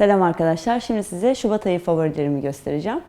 Selam arkadaşlar. Şimdi size Şubat ayı favorilerimi göstereceğim.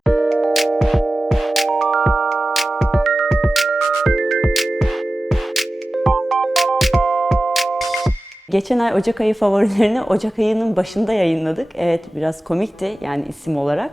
Geçen ay Ocak ayı favorilerini Ocak ayının başında yayınladık. Evet biraz komikti yani isim olarak.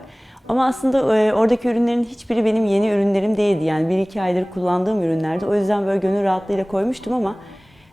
Ama aslında e, oradaki ürünlerin hiçbiri benim yeni ürünlerim değildi. Yani bir iki aydır kullandığım ürünlerdi. O yüzden böyle gönül rahatlığıyla koymuştum ama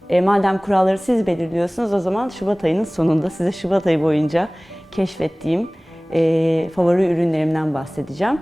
e, madem kuralları siz belirliyorsunuz o zaman Şubat ayının sonunda size Şubat ayı boyunca keşfettiğim e, favori ürünlerimden bahsedeceğim.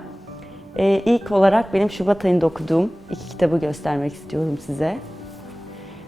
E, ilk olarak benim Şubat ayında okuduğum iki kitabı göstermek istiyorum size.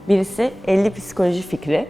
Birisi 50 Psikoloji Fikri.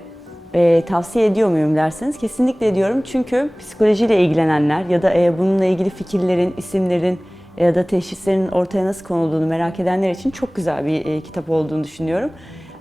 E, tavsiye ediyor muyum derseniz kesinlikle ediyorum. Çünkü psikolojiyle ilgilenenler ya da e, bununla ilgili fikirlerin, isimlerin ya da teşhislerin ortaya nasıl konulduğunu merak edenler için çok güzel bir e, kitap olduğunu düşünüyorum.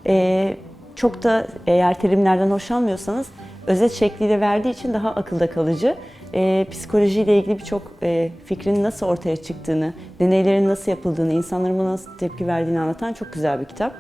E, çok da eğer terimlerden hoşlanmıyorsanız özet şekliyle verdiği için daha akılda kalıcı. E, psikolojiyle ilgili birçok e, fikrin nasıl ortaya çıktığını, deneylerin nasıl yapıldığını, insanların buna nasıl tepki verdiğini anlatan çok güzel bir kitap.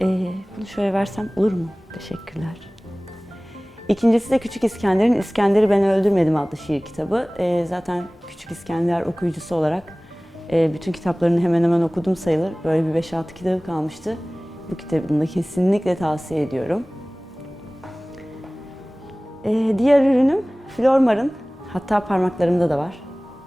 E, bunu şöyle versem olur mu? Teşekkürler. İkincisi de Küçük İskender'in İskender'i Ben Öldürmedim adlı şiir kitabı. E, zaten Küçük İskender okuyucusu olarak e, bütün kitaplarını hemen hemen okudum sayılır. Böyle bir 5-6 kitabı kalmıştı. Bu kitabını da kesinlikle tavsiye ediyorum. E, diğer ürünüm Flormar'ın, hatta parmaklarımda da var.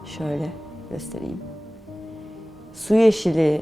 Şöyle göstereyim. Su yeşili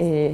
e,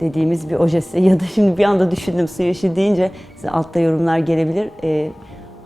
dediğimiz bir ojesi ya da şimdi bir anda düşündüm su yeşili deyince size altta yorumlar gelebilir. E,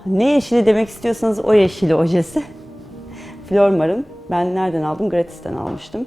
ne yeşili demek istiyorsanız o yeşili ojesi. Flormar'ın. Ben nereden aldım? Gratis'ten almıştım.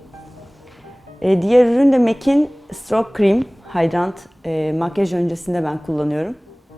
E, diğer ürün de MAC'in Stroke Cream Hydrant e, makyaj öncesinde ben kullanıyorum.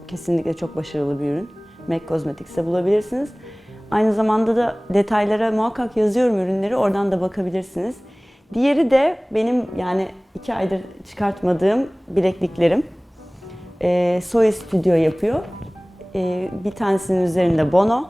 Kesinlikle çok başarılı bir ürün. MAC Cosmetics'te bulabilirsiniz. Aynı zamanda da detaylara muhakkak yazıyorum ürünleri. Oradan da bakabilirsiniz. Diğeri de benim yani iki aydır çıkartmadığım bilekliklerim. E, Soy Studio yapıyor. E, bir tanesinin üzerinde Bono,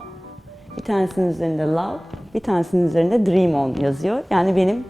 bir tanesinin üzerinde Love, bir tanesinin üzerinde Dream On yazıyor. Yani benim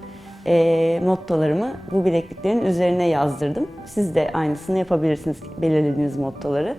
e, mottolarımı bu bilekliklerin üzerine yazdırdım. Siz de aynısını yapabilirsiniz belirlediğiniz mottoları.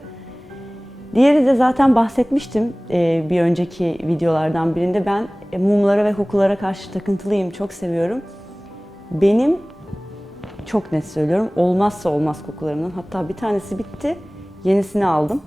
Diğeri de zaten bahsetmiştim e, bir önceki videolardan birinde. Ben e, mumlara ve kokulara karşı takıntılıyım, çok seviyorum. Benim çok net söylüyorum olmazsa olmaz kokularımdan. Hatta bir tanesi bitti, yenisini aldım.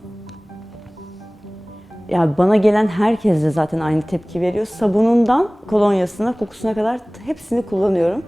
Ya bana gelen herkes de zaten aynı tepki veriyor. Sabunundan kolonyasına, kokusuna kadar hepsini kullanıyorum.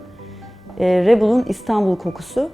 E, Rebel'un İstanbul kokusu.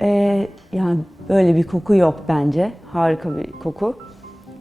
E, yani böyle bir koku yok bence. Harika bir koku.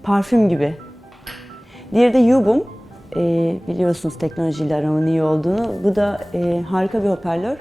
Parfüm gibi. Diğeri de Yubum. E, biliyorsunuz teknolojiyle aramın iyi olduğunu. Bu da e, harika bir hoparlör.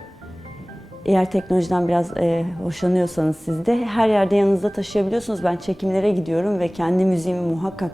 Eğer teknolojiden biraz e, hoşlanıyorsanız siz de her yerde yanınızda taşıyabiliyorsunuz. Ben çekimlere gidiyorum ve kendi müziğimi muhakkak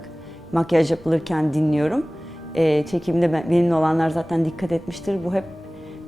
makyaj yapılırken dinliyorum. E, çekimde ben, benimle olanlar zaten dikkat etmiştir. Bu hep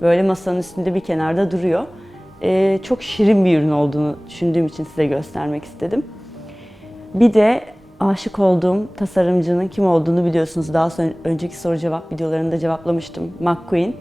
böyle masanın üstünde bir kenarda duruyor. E, çok şirin bir ürün olduğunu düşündüğüm için size göstermek istedim. Bir de aşık olduğum tasarımcının kim olduğunu biliyorsunuz. Daha sonra önceki soru cevap videolarında cevaplamıştım. McQueen.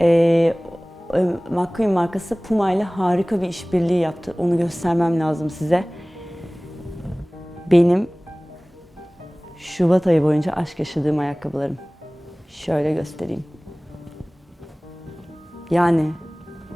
E, McQueen markası Puma ile harika bir işbirliği yaptı. Onu göstermem lazım size. Benim Şubat ayı boyunca aşk yaşadığım ayakkabılarım. Şöyle göstereyim. Yani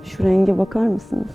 şu renge bakar mısınız?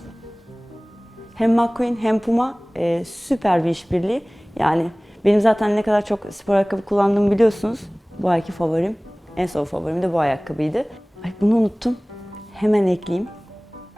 Hem McQueen hem Puma e, süper bir işbirliği. Yani benim zaten ne kadar çok spor ayakkabı kullandığımı biliyorsunuz. Bu ayki favorim, en son favorim de bu ayakkabıydı. Ay bunu unuttum. Hemen ekleyeyim.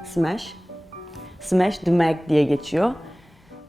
Smash. Smash The Mag diye geçiyor.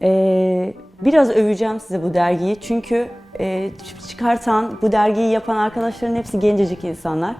Ee, biraz öveceğim size bu dergiyi çünkü e, çıkartan, bu dergiyi yapan arkadaşların hepsi gencecik insanlar.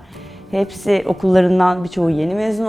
Hepsi okullarından birçoğu yeni mezun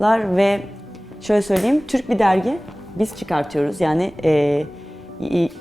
olmuşlar ve şöyle söyleyeyim, Türk bir dergi. Biz çıkartıyoruz yani e,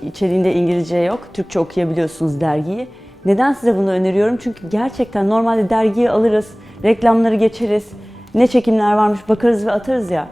içeriğinde İngilizce yok, Türkçe okuyabiliyorsunuz dergiyi. Neden size bunu öneriyorum? Çünkü gerçekten normalde dergiyi alırız, reklamları geçeriz, ne çekimler varmış bakarız ve atarız ya.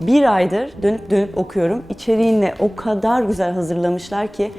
Bir aydır dönüp dönüp okuyorum. İçeriğini o kadar güzel hazırlamışlar ki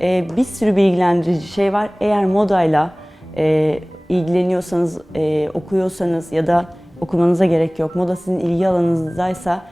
e, bir sürü bilgilendirici şey var. Eğer modayla e, ilgileniyorsanız, e, okuyorsanız ya da okumanıza gerek yok. Moda sizin ilgi alanınızdaysa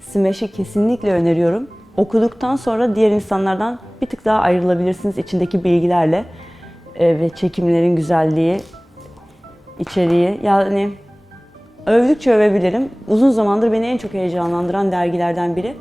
Smash'i kesinlikle öneriyorum. Okuduktan sonra diğer insanlardan bir tık daha ayrılabilirsiniz içindeki bilgilerle e, ve çekimlerin güzelliği, içeriği. Yani övdükçe övebilirim. Uzun zamandır beni en çok heyecanlandıran dergilerden biri.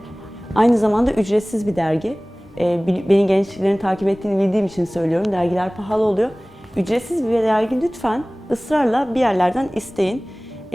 Aynı zamanda ücretsiz bir dergi. E, beni gençlerin takip ettiğini bildiğim için söylüyorum. Dergiler pahalı oluyor. Ücretsiz bir dergi lütfen ısrarla bir yerlerden isteyin.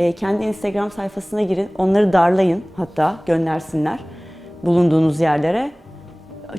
E, kendi Instagram sayfasına girin. Onları darlayın hatta göndersinler bulunduğunuz yerlere.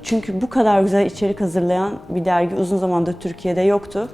Çünkü bu kadar güzel içerik hazırlayan bir dergi uzun zamandır Türkiye'de yoktu.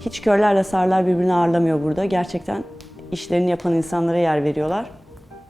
Hiç körlerle sarılar birbirini ağırlamıyor burada. Gerçekten işlerini yapan insanlara yer veriyorlar.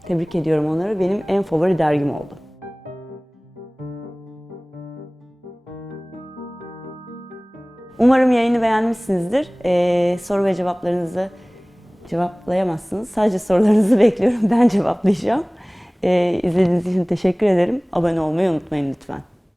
Tebrik ediyorum onları. Benim en favori dergim oldu. Umarım yayını beğenmişsinizdir. Ee, soru ve cevaplarınızı cevaplayamazsınız. Sadece sorularınızı bekliyorum. Ben cevaplayacağım. Ee, izlediğiniz için teşekkür ederim. Abone olmayı unutmayın lütfen.